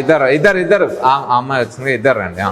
ఇద్దరు ఇద్దరు ఇద్దరు. అమ్మాయి వచ్చింది ఇద్దరు రండి.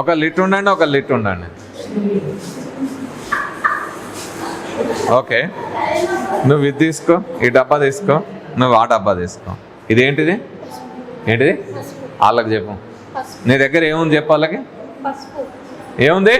ఒక లిట్ ఉండండి ఒక లిట్ ఉండండి. ఓకే. నువ్వు ఇది తీసుకో ఈ డబ్బా తీసుకో నువ్వు ఆ డబ్బా తీసుకో. ఇదేంటిది? ఏంటిది? వాళ్ళకి చెప్పు. నీ దగ్గర ఏముంది చెప్పు వాళ్ళకి? ఏముంది?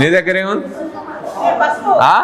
నీ దగ్గర ఏముంది? ఆ?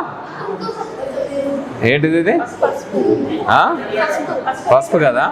ఏంటిది ఇది? పసుపు కదా?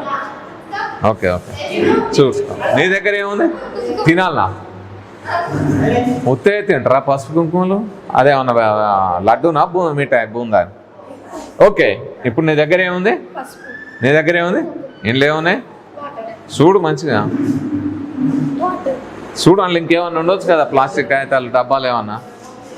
Okay okay. చూసుకో. నీ దగ్గర ఏముంది? తినాలా? ఉత్తే తింటారా పసుపు కుంకుమలు? అదేమన్నా లడ్డూనా? బూ మిఠాయి బూందా ఓకే ఇప్పుడు నీ దగ్గర ఏముంది? నీ దగ్గర ఏముంది? ఇంట్లో ఏమున్నాయి? చూడు మంచిగా. చూడు అందులో ఇంకేమన్నా ఉండొచ్చు కదా? ప్లాస్టిక్ కాగితాలు డబ్బాలు ఏమన్నా?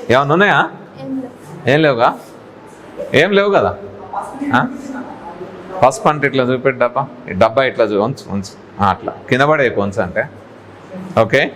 ఏమన్నా ఉన్నాయా? ఏం లేవుగా? ఏం లేవు కదా? పసుపు అంటే ఇట్లా చూపెట్టి డబ్బా. డబ్బా ఇట్లా చూ ఉంచు ఉంచు. అట్లా. కింద పడే ఉంచు అంటే. ఓకే?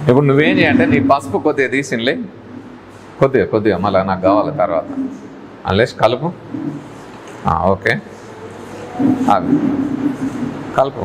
ఇప్పుడు నువ్వేం చేయంటే నీ పసుపు కొద్దిగా తీసినలే కొద్దిగా కొద్దిగా. మళ్ళీ నాకు కావాలి తర్వాత. అన్లేస్ కలుపు. ఓకే. అవి కలుపు.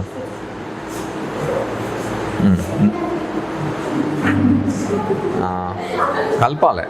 కలపాలి.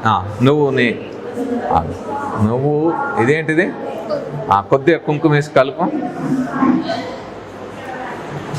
నువ్వు నీ నువ్వు ఇదేంటిది? ఆ, కొద్దిగా కుంకుమ వేసి కలుపు.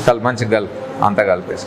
కలుపు మంచిగా కలుపు అంతా కలిపేసి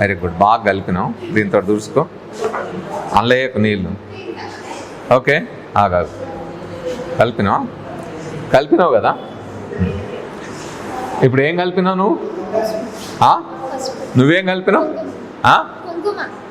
వెరీ గుడ్ బాగా కలిపినావు దీంతో దూసుకో అల్లయ్యకు నీళ్ళు. ఓకే? ఆగాగు కలిపినావా? కలిపినావు కదా? ఇప్పుడు ఏం కలిపినావు నువ్వు? నువ్వేం కలిపినావు?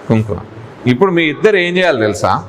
కుంకుమ. ఇప్పుడు మీ ఇద్దరు ఏం చేయాలి తెలుసా?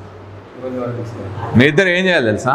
మీ ఇద్దరు ఏం చేయాలి తెలుసా?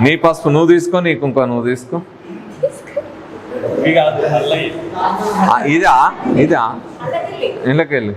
నీ పసుపు నువ్వు తీసుకో నీ ఇంకో నువ్వు తీసుకో. ఇదా? ఇదా? ఇంట్లోకి వెళ్ళి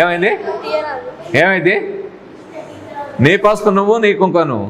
ఏమైంది? ఏమైంది? నీ పసుపు నువ్వు నీ ఇంకో నువ్వు.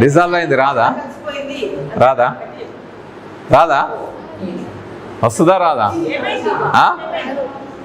డిజాల్వ్ అయింది రాదా? రాదా? రాదా? వస్తుందా రాదా?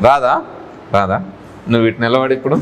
రాదా? రాదా? నువ్వు ఇటు నిలబడి ఇప్పుడు.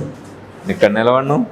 ఇక్కడ నిలబడు నువ్వు.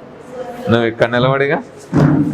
నువ్వు ఇక్కడ నిలబడిగా.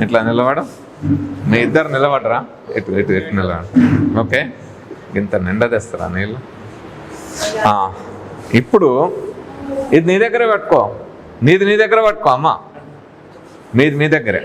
ఇట్లా నిలబడు. మీ ఇద్దరు నిలబడరా? ఇటు ఇటు ఇటు నిలబడు. ఓకే? ఇంత నిండా తెస్తారా నీళ్ళు? ఇప్పుడు ఇది నీ దగ్గరే పట్టుకో. నీది నీ దగ్గర పట్టుకో అమ్మ. మీది మీ దగ్గరే.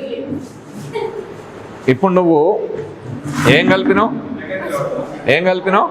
ఇప్పుడు నువ్వు ఏం కలిపినావు? ఏం కలిపినావు?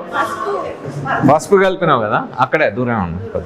పసుపు. కలిపినావు కదా? అక్కడే దూరం ఉండు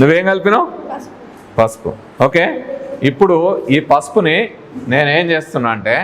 నువ్వేం కలిపినావు? పసుపు. ఓకే? ఇప్పుడు ఈ పసుపుని నేనేం చేస్తున్నా అంటే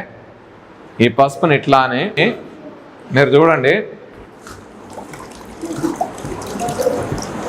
ఈ పసుపుని ఇట్లా అని మీరు చూడండి.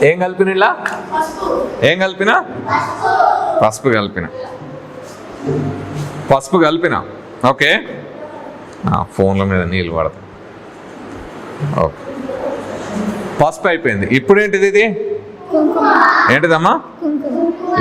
ఏం కలిపిన ఇలా? ఏం కలిపిన? పసుపు కలిపిన. పసుపు కలిపిన. ఓకే? ఫోన్ల మీద నీళ్ళు పడతాయి ఓకే. పసుపు అయిపోయింది. ఇప్పుడు ఏంటిది ఇది ఏంటిదమ్మా?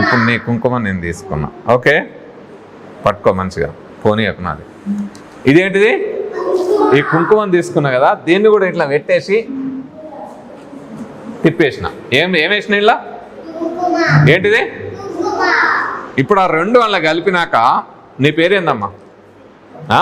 ఇప్పుడు నీ కుంకుమ నేను తీసుకున్నా. ఓకే? పట్టుకో మంచిగా. పోనీ నాది. ఇదేంటిది? ఈ కుంకుమని తీసుకున్నా కదా దీన్ని కూడా ఇట్లా పెట్టేసి తిప్పేసిన. ఏం ఏం వేసిన ఇలా? ఏంటిది? ఇప్పుడు ఆ రెండు వాళ్ళ కలిపినాక నీ పేరేందమ్మా ఆ?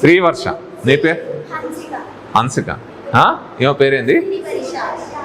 శ్రీవర్ష. నీ పేరు? హన్సిక? ఏమో పేరేంది?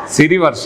సిరివర్ష.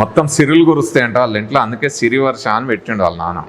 మొత్తం సిరులు కురుస్తాయంట వాళ్ళ ఇంట్లో. అందుకే సిరివర్ష అని పెట్టిండు వాళ్ళ నాన్న.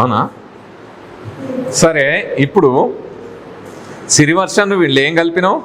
అవునా? సరే ఇప్పుడు సిరివర్ష నువ్వు వీళ్ళు ఏం కలిపినావు?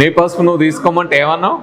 నీ పసుపు నువ్వు తీసుకోమంటే ఏమన్నావు?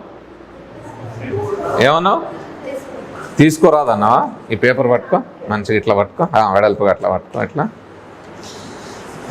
ఏమన్నావు? తీసుకోరాదన్నావా? ఈ పేపర్ పట్టుకో మంచిగా ఇట్లా పట్టుకో. వెడల్పుగా అట్లా పట్టుకో ఇట్లా.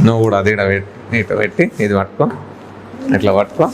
నువ్వు కూడా అది ఇట పెట్టి ఇట్లా పెట్టి ఇది పట్టుకో ఇట్లా పట్టుకో.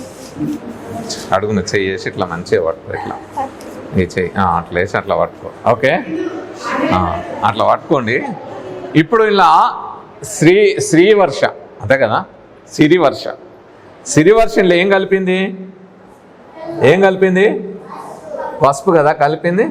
అడుగున చెయ్యి వేసి ఇట్లా మంచిగా పట్టుకో ఇట్లా. ఈ చెయ్యి అట్లా వేసి అట్లా పట్టుకో. ఓకే? అట్లా పట్టుకోండి. ఇప్పుడు ఇలా శ్రీ శ్రీవర్ష అంతే కదా? సిరివర్ష సిరివర్షంలో ఏం కలిపింది? ఏం కలిపింది? పసుపు కదా కలిపింది?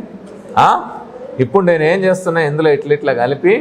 ఇప్పుడు నేను ఏం చేస్తున్నా ఇందులో ఇట్లా ఇట్లా కలిపి.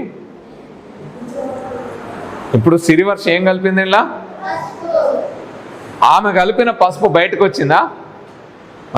ఇప్పుడు సిరివర్ష ఏం కలిపింది ఇలా? ఆమె కలిపిన పసుపు బయటకు వచ్చిందా?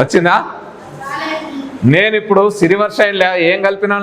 వచ్చిందా నేను ఇప్పుడు సిరివర్ష ఏం కలిపినా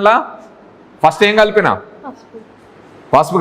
ఫస్ట్ ఏం కలిపినా? పసుపు.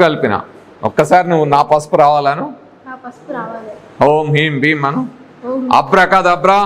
కలిపిన. ఒక్కసారి నువ్వు నా పసుపు రావాలను? ఓం హీం భీం అను. అబ్రకదబ్రా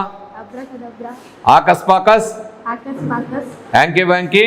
ఆకస్ పాకస్? హ్యాంకీ బ్యాంకీ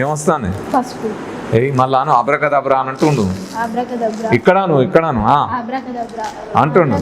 ఏమొస్తాను ఏయ్ మళ్ళాను అబ్రకదబ్రా అని అంటుండు ఇక్కడ నువ్వు ఇక్కడను. అబ్రకదబ్రా. అంటుండు.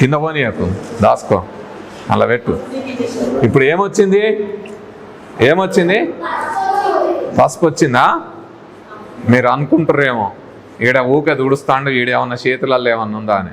కింద పోనీయకు దాసుకో అలా పెట్టు. ఇప్పుడు ఏమొచ్చింది? ఏమొచ్చింది? పసుపు వచ్చిందా మీరు అనుకుంటారేమో ఈడ ఊకే దుడుస్తాండు ఈడ ఏమన్నా చేతులలో ఏమన్నా ఉందా అని.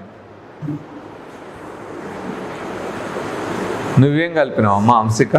నువ్వేం కలిపినావమ్మా అంశిక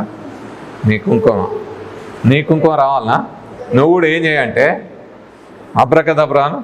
నీ కుంకుమ. నీ కుంకుమ రావాలనా? నువ్వు కూడా ఏం చేయంటే? అబ్రకదబ్రాను?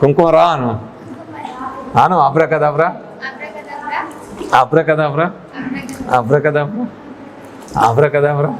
కుంకుమ రా అను. అను అబ్రకదబ్రా? అబ్రకదబ్రా? అబ్రకదబ్రా? అబ్రకదబ్రా?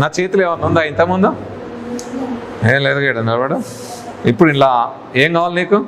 నా చేతులు ఏమన్నా ఉందా ఇంతకుముందు? ఏం లేదు ఇక్కడ నిలబడు. ఇప్పుడు ఇలా ఏం కావాలి నీకు?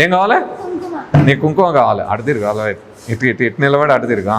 ఏం కావాలి? కుంకుమ నీ కుంకుమ కావాలి. అలా వైపు. ఇటు ఇటు ఇటు నిలబడి అటు తిరుగు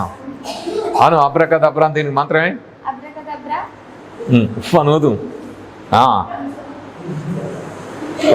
అను అబ్రకదబ్రా అని దీనికి మాత్రమే? ఉఫ్ అనోదు.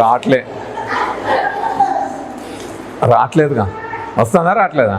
రావట్లే రావట్లేదుగా వస్తుందా రావట్లేదా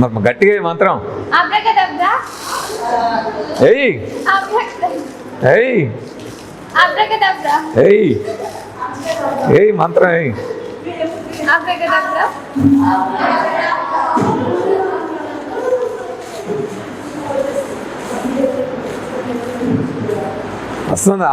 మరి గట్టిగా మంత్రం. ఏయ్! ఏయ్! ఏయ్ ఏయ్ మంత్రం ఏయ్. వస్తుందా?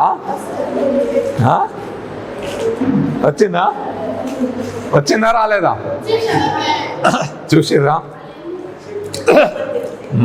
వచ్చిందా? వచ్చిందా రాలేదా? చూసిరా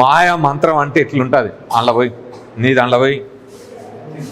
మాయా మంత్రం అంటే ఇట్లుంటుంది. అందులో పోయి నీ దాంట్లో పోయి.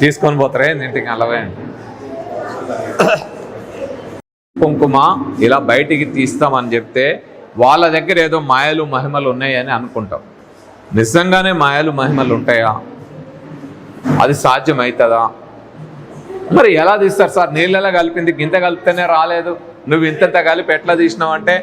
తీసుకొని పోతారే ఇంటికి అలవే కుంకుమ ఇలా బయటికి తీస్తామని చెప్తే వాళ్ళ దగ్గర ఏదో మాయలు మహిమలు ఉన్నాయని అనుకుంటాం. నిజంగానే మాయలు మహిమలు ఉంటాయా? అది సాధ్యమవుతుందా మరి ఎలా తీస్తారు సార్? నీళ్ళలో కలిపింది గింత కలిపితేనే రాలేదు. నువ్వు ఇంతంత కలిపి ఎట్లా తీసినావు అంటే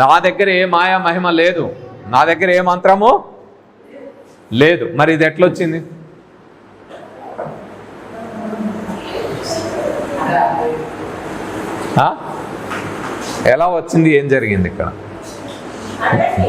నా దగ్గర ఏ మాయా మహిమ లేదు. నా దగ్గర ఏ మంత్రము లేదు. మరి ఇది ఎట్లొచ్చింది? ఎలా వచ్చింది ఏం జరిగింది ఇక్కడ?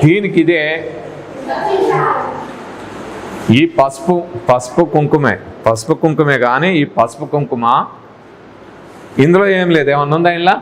దీనికి ఇదే ఈ పసుపు పసుపు కుంకుమే పసుపు కుంకుమే కానీ ఈ పసుపు కుంకుమ ఇందులో ఏం లేదు. ఏమన్నా ఉందా ఇంట్లో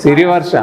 సిరివర్ష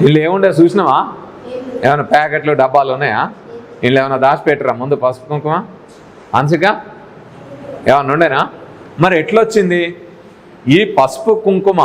వీళ్ళు ఏముండే చూసినావా? ఏమైనా ప్యాకెట్లు డబ్బాలు ఉన్నాయా? వీళ్ళు ఏమైనా దాచిపెట్టరా ముందు పసుపు కుంకుమ? అంశిక ఏమన్నా ఉండేనా? మరి ఎట్లొచ్చింది? ఈ పసుపు కుంకుమ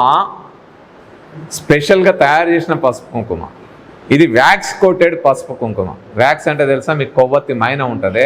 స్పెషల్గా తయారు చేసిన పసుపు కుంకుమ. ఇది వ్యాక్స్ కోటెడ్ పసుపు కుంకుమ. వ్యాక్స్ అంటే తెలుసా? మీకు కొవ్వొత్తి మైన ఉంటుంది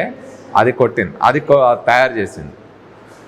అది కొట్టింది అది తయారు చేసింది.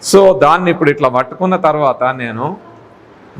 సో దాన్ని ఇప్పుడు ఇట్లా పట్టుకున్న తర్వాత నేను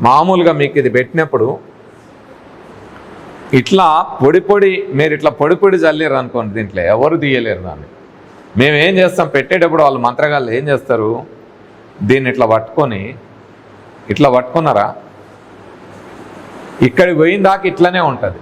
మామూలుగా మీకు ఇది పెట్టినప్పుడు ఇట్లా పొడి పొడి మీరు ఇట్లా పొడి పొడి చల్లేరు అనుకోండి దీంట్లో ఎవరు తీయలేరు దాన్ని. మేము ఏం చేస్తాం? పెట్టేటప్పుడు వాళ్ళు మంత్రగాళ్ళు ఏం చేస్తారు? దీన్ని ఇట్లా పట్టుకొని ఇట్లా పట్టుకున్నారా? ఇక్కడికి పోయిన దాకా ఇట్లనే ఉంటుంది.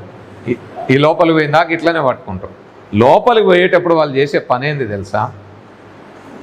ఈ- లోపలికి పోయిన దాకా ఇట్లనే పట్టుకుంటారు లోపలికి పోయేటప్పుడు వాళ్ళు చేసే పని ఏంది తెలుసా?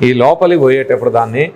ఈ లోపలికి పోయేటప్పుడు దాన్ని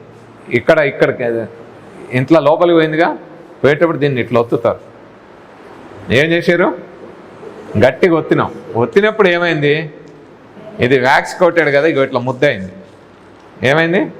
ఇక్కడ ఇక్కడ ఇంట్లో లోపలికి పోయిందిగా పోయేటప్పుడు దీన్ని ఇట్లా ఒత్తుతారు. ఏం చేశారు? గట్టిగా ఒత్తినాం. ఒత్తినప్పుడు ఏమైంది? ఇది వ్యాక్స్ కొట్టాడు కదా ఇగో ఇట్లా ముద్ద అయింది ఏమైంది?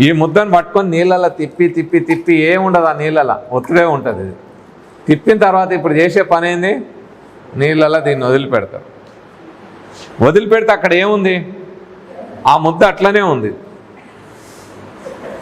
ఈ ముద్దను పట్టుకొని నీళ్ళలో తిప్పి తిప్పి తిప్పి ఏముండదు ఆ నీళ్ళలో ఒత్తిడే ఉంటుంది ఇది. తిప్పిన తర్వాత ఇప్పుడు చేసే పని ఏంది? నీళ్ళలో దీన్ని వదిలిపెడతారు. వదిలిపెడితే అక్కడ ఏముంది? ఆ ముద్ద అట్లనే ఉంది.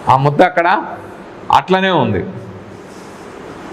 ఆ ముద్ద అక్కడ అట్లనే ఉంది.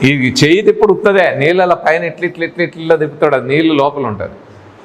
ఈ చెయ్యి తిప్పుడు ఉత్తదే. నీళ్ళ పైన ఇట్ల ఇట్ల ఇట్ల ఇట్ల తిప్పుతాడు నీళ్ళు లోపల ఉంటుంది.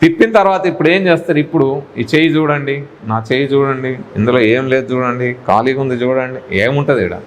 తిప్పిన తర్వాత ఇప్పుడు ఏం చేస్తారు? ఇప్పుడు ఈ చేయి చూడండి నా చేయి చూడండి ఇందులో ఏం లేదు చూడండి ఖాళీగా ఉంది చూడండి ఏముంటుంది ఇక్కడ?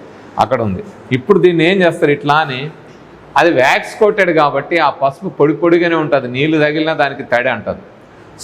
అక్కడ ఉంది. ఇప్పుడు దీన్ని ఏం చేస్తారు? ఇట్లా అని అది వ్యాక్స్ కొట్టాడు కాబట్టి ఆ పసుపు పొడి పొడిగానే ఉంటుంది నీళ్ళు తగిలినా దానికి తడి అంటుంది.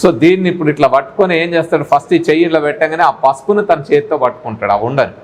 సో దీన్ని ఇప్పుడు ఇట్లా పట్టుకొని ఏం చేస్తాడు? ఫస్ట్ ఈ చెయ్యి ఇట్లా పెట్టగానే ఆ పసుపును తన చేతితో పట్టుకుంటాడు ఆ ఉండని.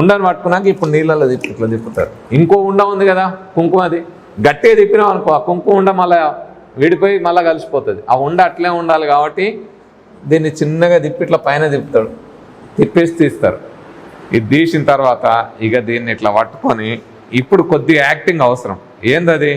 ఉండని పట్టుకున్నాక ఇప్పుడు నీళ్ళలో తిప్పి ఇట్లా తిప్పుతారు. ఇంకో ఉండ ఉంది కదా కుంకుమది గట్టిగా తిప్పినాం అనుకో ఆ కుంకుమ ఉండ మళ్ళీ విడిపోయి మళ్ళీ కలిసిపోతుంది. ఆ ఉండ అట్లే ఉండాలి కాబట్టి దీన్ని చిన్నగా తిప్పి ఇట్లా పైన తిప్పుతాడు. తిప్పేసి తీస్తారు. ఇది తీసిన తర్వాత ఇక దీన్ని ఇట్లా పట్టుకొని ఇప్పుడు కొద్దిగా యాక్టింగ్ అవసరం. ఏందది?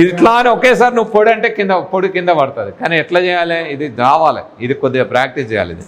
ఇది ఇట్లా అని ఒకేసారి నువ్వు పొడి అంటే కింద పొడి కింద పడుతుంది. కానీ ఎట్లా చేయాలి? ఇది రావాలి. ఇది కొద్దిగా ప్రాక్టీస్ చేయాలి ఇది.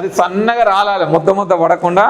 అది సన్నగా రాలాలి. ముద్ద ముద్ద పడకుండా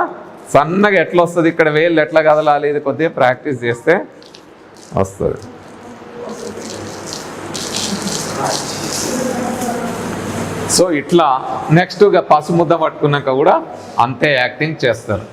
సన్నగా ఎట్లా వస్తుంది? ఇక్కడ వేళ్ళు ఎట్లా కదలాలి? ఇది కొద్దిగా ప్రాక్టీస్ చేస్తే వస్తుంది. సో ఇట్లా నెక్స్ట్ ఇక ముద్ద పట్టుకున్నాక కూడా అంతే యాక్టింగ్ చేస్తారు.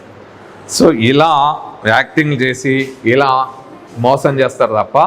సో ఇలా యాక్టింగ్ చేసి ఇలా మోసం చేస్తారు తప్ప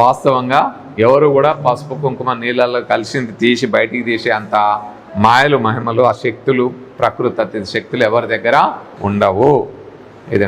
వాస్తవంగా ఎవరు కూడా పసుపు కుంకుమ నీళ్ళల్లో కలిసింది తీసి బయటికి తీసే అంత మాయలు మహిమలు ఆ శక్తులు ప్రకృతి శక్తులు ఎవరి దగ్గర ఉండవు?